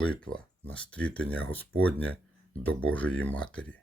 Молитва на стрітення Господнє до Божої Матері.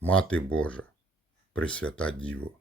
Мати Божа, Пресвята Діво,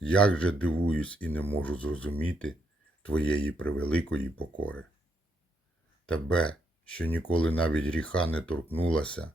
як же дивуюсь і не можу зрозуміти Твоєї превеликої покори. Тебе, що ніколи навіть гріха не торкнулася,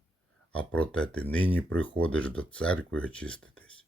а проте ти нині приходиш до церкви очиститись.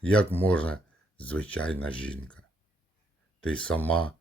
Як можна звичайна жінка? Ти сама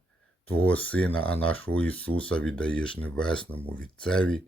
Твого Сина, а нашого Ісуса віддаєш Небесному Вітцеві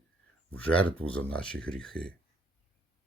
в жертву за наші гріхи.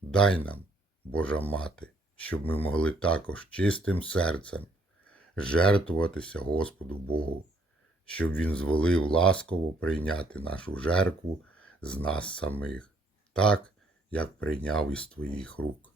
Дай нам, Божа Мати, щоб ми могли також чистим серцем жертвуватися Господу Богу, щоб Він зволив ласково прийняти нашу жертву з нас самих, так, як прийняв із Твоїх рук.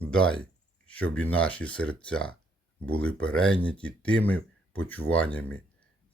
Дай, щоб і наші серця були перейняті тими почуваннями,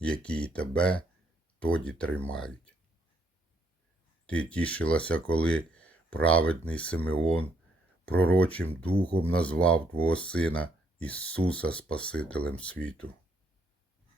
які і тебе тоді тримають. Ти тішилася, коли праведний Симеон пророчим духом назвав Твого Сина Ісуса Спасителем світу.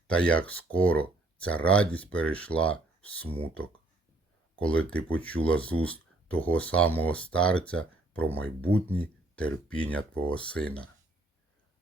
Та як скоро ця радість перейшла в смуток, коли ти почула з уст того самого старця про майбутнє терпіння Твого Сина.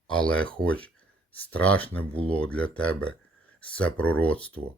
Але хоч страшне було для тебе це пророцтво,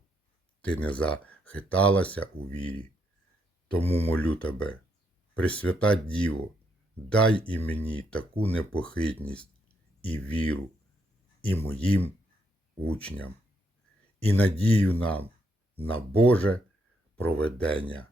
ти не захиталася у вірі. Тому молю тебе, Пресвята Діво, дай і мені таку непохитність і віру, і моїм учням, і надію нам на Боже проведення,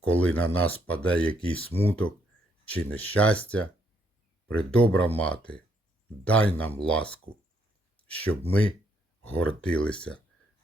коли на нас паде якийсь смуток чи нещастя, придобра мати, дай нам ласку, щоб ми гордилися,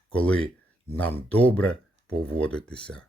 коли нам добре поводитися,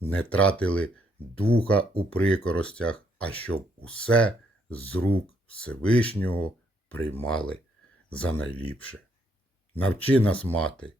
не тратили духа у прикоростях, а щоб усе з рук Всевишнього приймали за найліпше. Навчи нас, мати,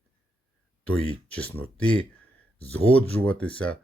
тої чесноти згоджуватися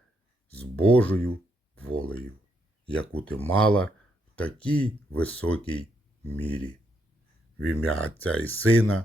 з Божою волею, яку ти мала в такій високій мірі. В ім'я Отця і Сина